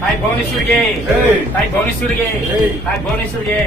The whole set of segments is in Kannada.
ತಾಯಿ ಭುವನೇಶ್ವರಿಗೆ. ಜೈ. ತಾಯಿ ಭುವನೇಶ್ವರಿಗೆ. ಜೈ. ತಾಯಿ ಭುವನೇಶ್ವರಿಗೆ.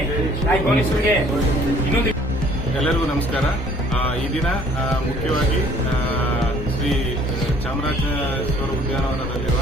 ತಾಯಿ ಭುವನೇಶ್ವರಿಗೆ. ಇನ್ನೊಂದು ಎಲ್ಲರಿಗೂ ನಮಸ್ಕಾರ. ಆ, ಈ ದಿನ ಮುಖ್ಯವಾಗಿ ಶ್ರೀ ಚಾಮರಾಜೇಶ್ವರ ಉದ್ಯಾನವನದಲ್ಲಿರುವ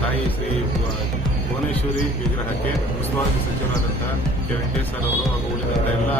ತಾಯಿ ಶ್ರೀ ಭುವ- ಭುವನೇಶ್ವರಿ ವಿಗ್ರಹಕ್ಕೆ ಉಸ್ತುವಾರಿ ಸಚಿವರಾದಂತಹ ಕೆ. ವೆಂಕಟೇಶ್ ಸರ್ ಅವರು ಹಾಗೂ ಉಳಿದಂತ ಎಲ್ಲ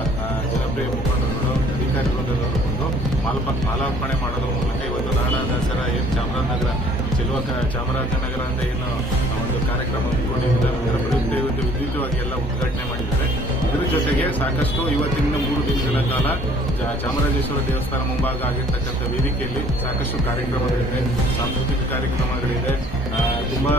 ಜನಪ್ರಿಯ ಮುಖಂಡರುಗಳು ಅಧಿಕಾರಿ ವೃಂದದವರು ಬಂದು ಮಾಲಪ ಮಾಲಾರ್ಪಣೆ ಮಾಡೋದ್ರ ಮೂಲಕ ಇವತ್ತು ನಾಡ ದಸರಾ ಏನು ಚಾಮರಾಜನಗರ ಚೆಲುವ ಚಾಮರಾಜನಗರ ಅಂತ ಏನು ಜೊತೆಗೆ ಸಾಕಷ್ಟು ಇವತ್ತಿನಿಂದ ಮೂರು ದಿನಗಳ ಕಾಲ ಚಾಮರಾಜೇಶ್ವರ ದೇವಸ್ಥಾನ ಮುಂಭಾಗ ಆಗಿರ್ತಕ್ಕಂಥ ವೇದಿಕೆಯಲ್ಲಿ ಸಾಕಷ್ಟು ಕಾರ್ಯಕ್ರಮಗಳಿದೆ, ಸಾಂಸ್ಕೃತಿಕ ಕಾರ್ಯಕ್ರಮಗಳಿದೆ ತುಂಬಾ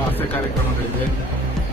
ಹಾಸ್ಯ ಕಾರ್ಯಕ್ರಮಗಳಿದೆ,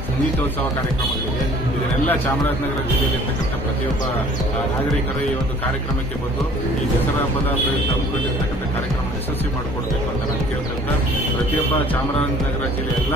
ಸಂಗೀತೋತ್ಸವ ಕಾರ್ಯಕ್ರಮಗಳಿದೆ. ಇದನ್ನೆಲ್ಲ ಚಾಮರಾಜನಗರ ಜಿಲ್ಲೆಯಲ್ಲಿರ್ತಕ್ಕಂಥ ಪ್ರತಿಯೊಬ್ಬ ನಾಗರಿಕರ ಈ ಒಂದು ಕಾರ್ಯಕ್ರಮಕ್ಕೆ ಬಂದು ಈ ದಸರಾ ಹಬ್ಬದ ಪ್ರಯುಕ್ತ ಹಮ್ಮಿಕೊಂಡಿರ್ತಕ್ಕಂಥ ಕಾರ್ಯಕ್ರಮ ಯಶಸ್ವಿ ಮಾಡಿಕೊಡ್ಬೇಕು ಪ್ರತಿಯೊಬ್ಬ ಚಾಮರಾಜನಗರ ಜಿಲ್ಲೆ ಎಲ್ಲ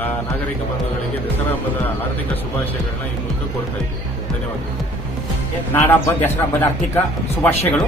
ನಾಗರಿಕ ಬಂಧುಗಳಿಗೆ ದಸರಾ ಹಬ್ಬದ ಆರ್ಥಿಕ ಶುಭಾಶಯಗಳನ್ನ ಈ ಮೂಲಕ ಕೋರ್ತಾ ಇದ್ದೀವಿ ಧನ್ಯವಾದಗಳು. ನಾಡಹಬ್ಬ ದಸರಾ ಹಬ್ಬದ ಆರ್ಥಿಕ ಶುಭಾಶಯಗಳು.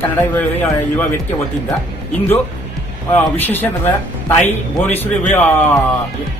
ಕನ್ನಡ ಯುವ- ವ್ಯಕ್ತಿ ಹೊತ್ತಿದ್ದ ಇಂದು ವಿಶೇಷ ತಾಯಿ ಭುವನೇಶ್ವರಿ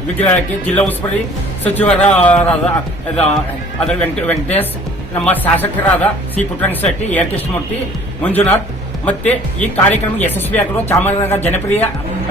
ವಿಗ್ರಹಕ್ಕೆ ಜಿಲ್ಲಾ ಉಸ್ತುವಾರಿ ಸಚಿವರಾದ, ಅದ- ಅದರ ವೆಂಕ- ವೆಂಕಟೇಶ್, ನಮ್ಮ ಶಾಸಕರಾದ ಸಿ ಪುಟ್ಟರಂಗ ಶೆಟ್ಟಿ ಎರ್ ಕೃಷ್ಣಮೂರ್ತಿ, ಮಂಜುನಾಥ್ ಮತ್ತೆ ಈ ಕಾರ್ಯಕ್ರಮ ಯಶಸ್ವಿಯಾಗಲು ಚಾಮರಾಜನಗರ ಜನಪ್ರಿಯ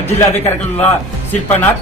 ಜಿಲ್ಲಾಧಿಕಾರಿಗಳ ಶಿಲ್ಪನಾಥ್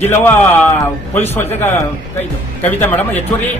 ಜಿಲ್ಲಾ ಪೊಲೀಸ್ ಇದು, ಕವಿತಾ ಮೇಡಮ್, ಹೆಚ್ಚುವರಿ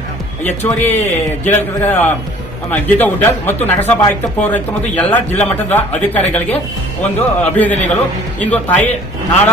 ಹೆಚ್ಚುವರಿ ಜಿಲ್ಲಾಧಿಕಾರಿ ಗೀತಾ ಉಡ್ಡಲ್ ಮತ್ತು ನಗರಸಭಾ ಆಯುಕ್ತ ಪೌರಾಯುಕ್ತ ಮತ್ತು ಎಲ್ಲ ಜಿಲ್ಲಾ ಮಟ್ಟದ ಅಧಿಕಾರಿಗಳಿಗೆ ಒಂದು ಅಭಿನಂದನೆಗಳು. ಇಂದು ತಾಯಿ ನಾಡ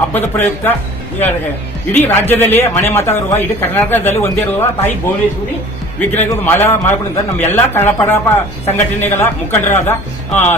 ಹಬ್ಬದ ಪ್ರಯುಕ್ತ ಇಡೀ ರಾಜ್ಯದಲ್ಲಿ ಮನೆ ಮಾತಾಡಿರುವ ಇಡೀ ಕರ್ನಾಟಕದಲ್ಲಿ ಒಂದೇ ಇರುವ ತಾಯಿ ಭುವನೇಶ್ವರಿ ವಿಗ್ರಹಗಳು ಮಾಲ ಮಾಡಿಕೊಂಡಿದ್ದಾರೆ ನಮ್ಮ ಎಲ್ಲಾ ಕನ್ನಡಪರ ಸಂಘಟನೆಗಳ ಮುಖಂಡರಾದ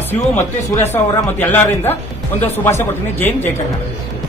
ಶಿವು ಮತ್ತು ಸುರೇಶ್ ಅವರ ಮತ್ತು ಎಲ್ಲರಿಂದ ಒಂದು ಶುಭಾಶಯ ಕೊಡ್ತೀನಿ. ಜೈನ್ ಜೈ ಕರ್ನಾಟಕ.